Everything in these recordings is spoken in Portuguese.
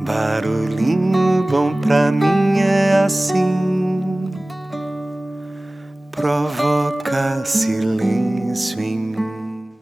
Barulhinho bom pra mim é assim, provoca silêncio em mim.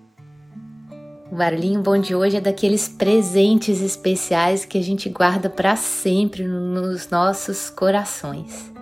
O barulhinho bom de hoje é daqueles presentes especiais que a gente guarda para sempre nos nossos corações.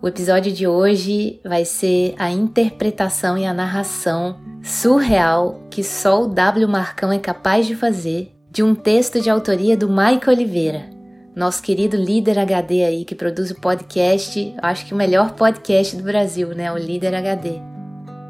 O episódio de hoje vai ser a interpretação e a narração surreal que só o W Marcão é capaz de fazer de um texto de autoria do Mike Oliveira, nosso querido líder HD aí que produz o podcast, acho que o melhor podcast do Brasil, né, o Líder HD.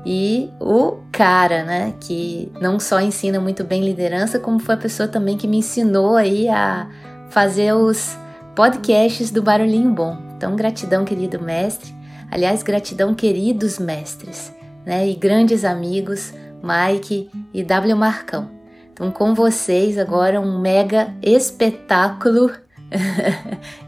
E o cara, né, que não só ensina muito bem liderança, como foi a pessoa também que me ensinou aí a fazer os podcasts do Barulhinho Bom. Então, gratidão, querido mestre. Aliás, gratidão, queridos mestres, né? E grandes amigos, Mike e W Marcão. Então, com vocês agora um mega espetáculo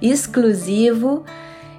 exclusivo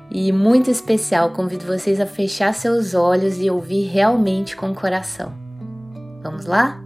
e muito especial. Convido vocês a fechar seus olhos e ouvir realmente com o coração. Vamos lá?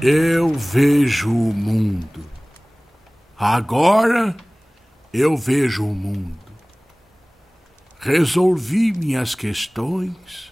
Eu vejo o mundo Agora eu vejo o mundo. Resolvi minhas questões,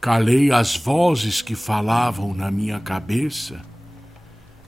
calei as vozes que falavam na minha cabeça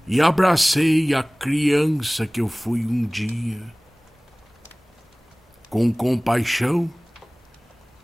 e abracei a criança que eu fui um dia. Com compaixão,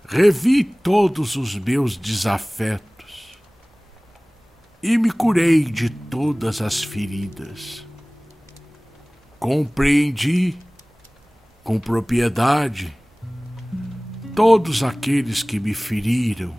revi todos os meus desafetos e me curei de todas as feridas compreendi com propriedade todos aqueles que me feriram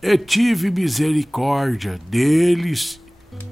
e tive misericórdia deles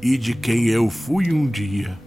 e de quem eu fui um dia.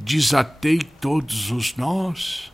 Desatei todos os nós,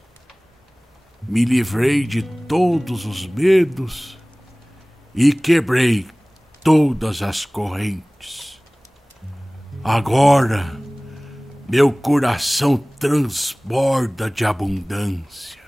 me livrei de todos os medos e quebrei todas as correntes. Agora, meu coração transborda de abundância.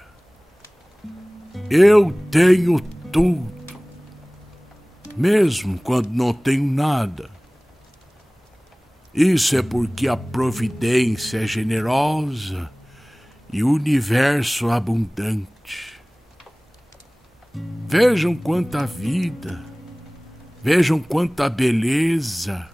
Eu tenho tudo, mesmo quando não tenho nada. Isso é porque a providência é generosa e o universo abundante. Vejam quanta vida, vejam quanta beleza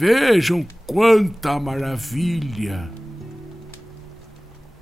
Vejam quanta maravilha!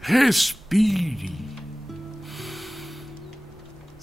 Respire.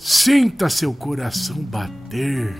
Sinta seu coração bater.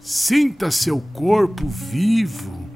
Sinta seu corpo vivo.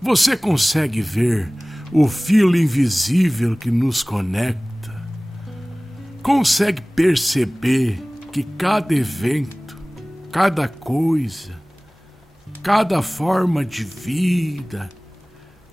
Você consegue ver o fio invisível que nos conecta? Consegue perceber que cada evento, cada coisa, cada forma de vida,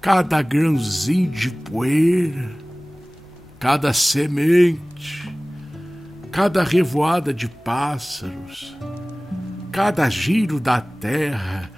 cada grãozinho de poeira, cada semente, cada revoada de pássaros, cada giro da terra,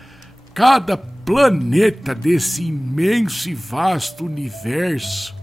cada planeta desse imenso e vasto universo,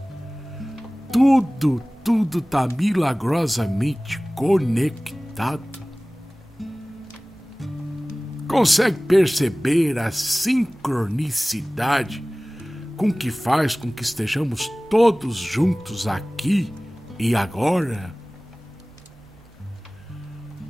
tudo, tudo está milagrosamente conectado consegue perceber a sincronicidade com que faz com que estejamos todos juntos aqui e agora?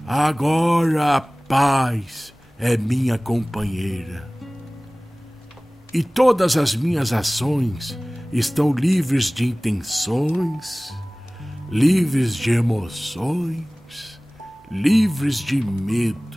Agora a paz é minha companheira. E todas as minhas ações estão livres de intenções, livres de emoções, livres de medo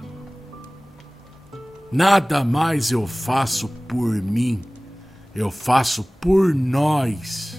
Nada mais eu faço por mim, eu faço por nós.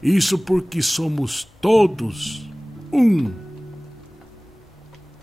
Isso porque somos todos um.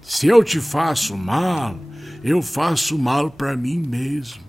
Se eu te faço mal, eu faço mal para mim mesmo.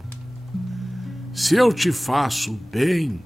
Se eu te faço bem,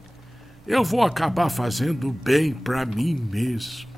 eu vou acabar fazendo bem para mim mesmo.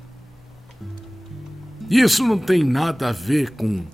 Isso não tem nada a ver com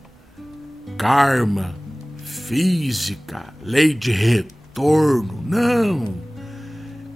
karma, física, lei de retorno. Não.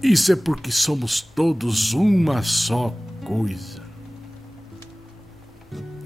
Isso é porque somos todos uma só coisa.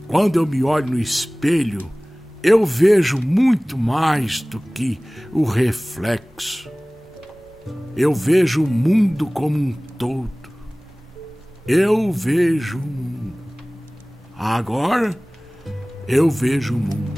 Quando eu me olho no espelho, eu vejo muito mais do que o reflexo. Eu vejo o mundo como um todo. Eu vejo o mundo. Agora eu vejo o mundo.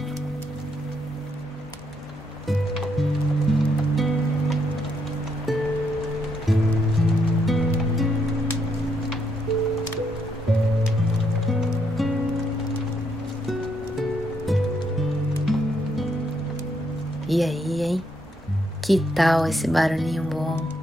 Que tal esse barulhinho bom?